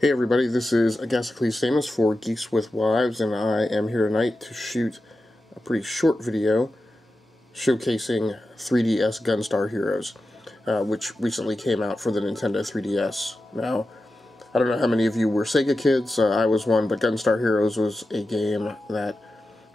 Hey everybody, this is Agasicles Stamas for Geeks with Wives, and I am here tonight to shoot a pretty short video showcasing 3DS Gunstar Heroes, uh, which recently came out for the Nintendo 3DS. Now, I don't know how many of you were Sega kids, uh, I was one, but Gunstar Heroes was a game that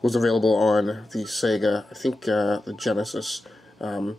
was available on the Sega, I think uh, the Genesis. Um,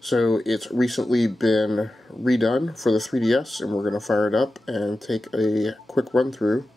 so it's recently been redone for the 3DS, and we're going to fire it up and take a quick run through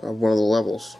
of one of the levels.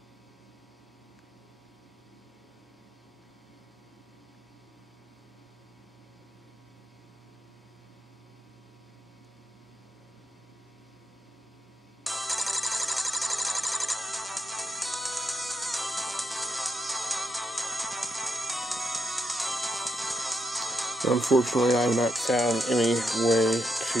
Unfortunately, I have not found any way to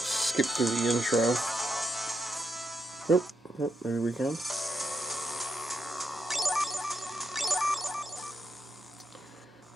skip through the intro. Nope, nope, maybe we can.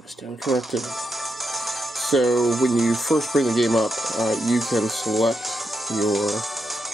Stand corrected. So, when you first bring the game up, uh, you can select your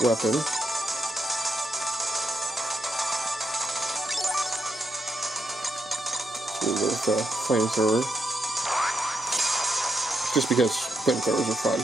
weapon. With the flamethrower just because flamethrowers are fun.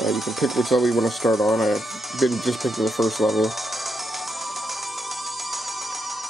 uh, you can pick which level you want to start on. I've been just picking the first level.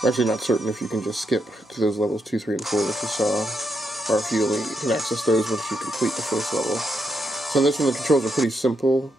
I'm actually not certain if you can just skip to those levels 2, 3, and 4 that you saw, or if you only can access those once you complete the first level. So this one, the controls are pretty simple.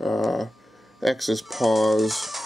Uh, X is pause,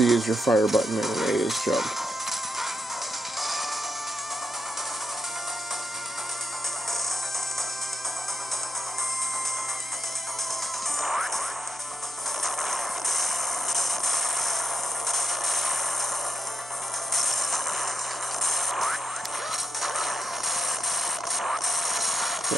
B is your fire button and A is jump.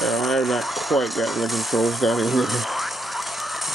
Yeah, I have not quite gotten the controls down here.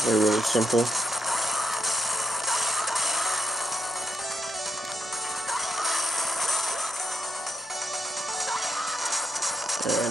They're really simple.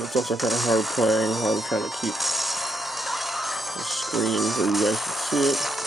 It's also kind of hard playing while I'm trying to keep the screen where you guys can see it.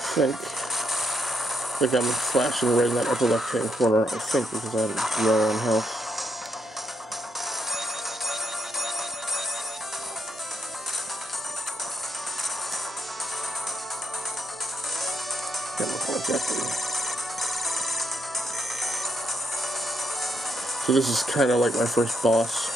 Think. I think I'm flashing right in that upper left hand corner, I think, because I'm low on health. So this is kind of like my first boss.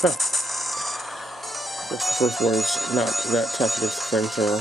Huh. The first one is not that tough as the flamethrower.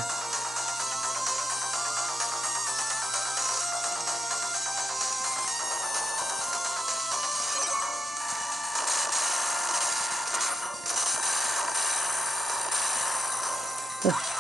Yeah.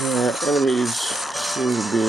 Uh, enemies seem to be.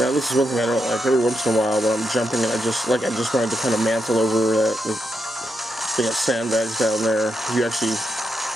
Now this is one thing I don't like. Every once in a while when I'm jumping and I just like I just wanted to kind of mantle over that. They got sandbags down there. You actually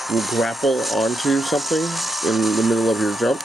will grapple onto something in the middle of your jump.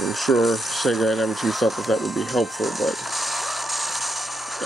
I'm sure Sega and M2 thought that that would be helpful, but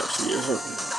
actually isn't.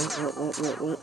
What, what?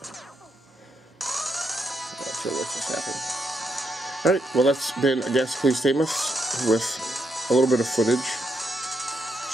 Not sure what just happened. Alright, well that's been I guess Please Stamas with a little bit of footage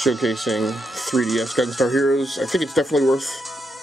showcasing 3DS Gunstar Heroes. I think it's definitely worth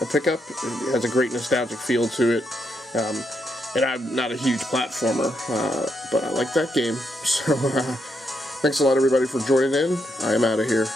a pickup. It has a great nostalgic feel to it. Um, and I'm not a huge platformer, uh, but I like that game. So uh, thanks a lot everybody for joining in. I am out of here.